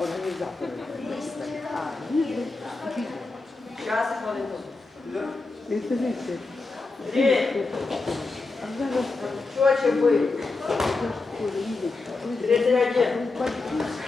організатори. Час хвилину. Відповісти. А зараз що чи ви?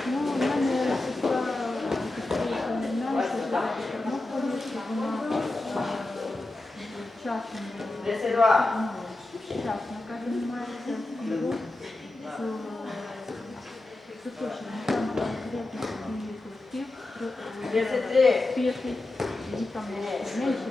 Ну, в мене сестра мінялася, ну, конечно, вона часом. Часно, каже, немає. 33, Что если они там меньше,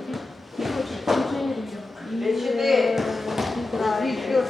ты хочешь инженерию и 34, э, разви счет,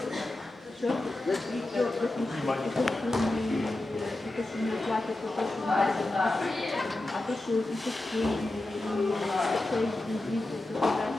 счет, разви счет, и то, что не- и то, что не платят, и то, что не платят. А то, что и то, что не- и то, что не платят, и то, что не платят.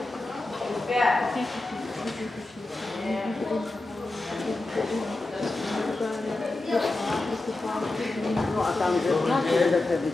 5, Всякие эти- эти- эти- Ну, а там же знаєте, де тебе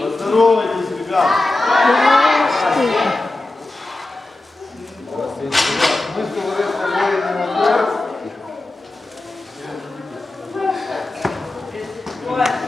Поздоровайтесь, ребят. Ми з товариством воїнів АТО Восемь.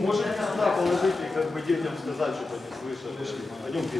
Можете сюда положить и как бы детям сказать, чтобы они слышали. Пойдемте.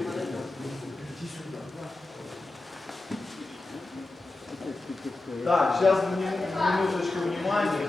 Так, сейчас минуточку внимания.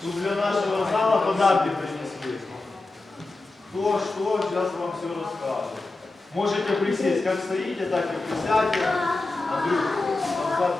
Тут для нашего зала подарки принесли. Кто что, сейчас вам все расскажет. Можете присесть, как стоите, так и присядьте. Андрюх, назад.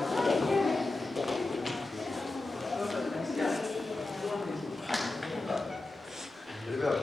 Ребята,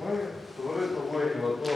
ми товариство воїнів АТО,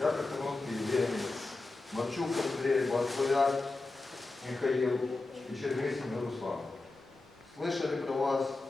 я Кахановський Євгеній, Марчук Андрей, Батьковяк Михаил и Чернисин Руслан. Слышали про вас,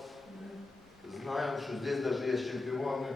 знаем, что здесь даже есть чемпионы,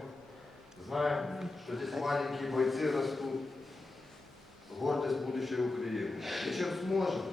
знаем, что здесь маленькие бойцы растут, гордость будущей Украины. И чем сможем,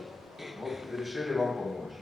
вот решили вам помочь,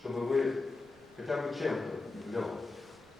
чтобы вы хотя бы чем-то для вас.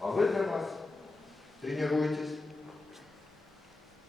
А вы для нас тренируйтесь,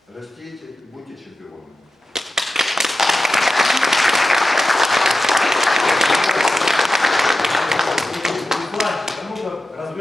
растите, будьте чемпионами.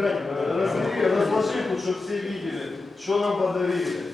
Разбирайте, разбери, разложи тут, чтобы все видели, что нам подарили.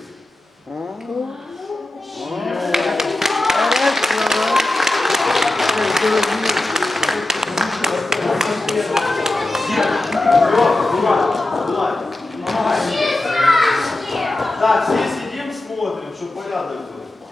Так, все сидим, смотрим, чтобы порядок был.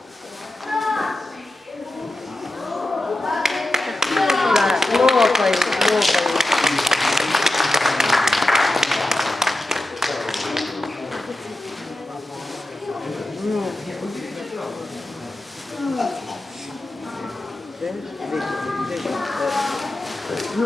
Ну, я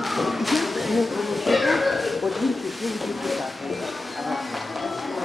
ну, один пішов депутати.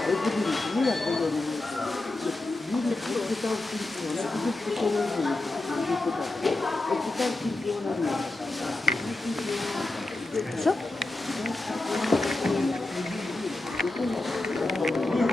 Ви подивіться, ну як було мені. Люди питав чемпіона, я тут пополовину депутати. Я питав чемпіона міста. Що?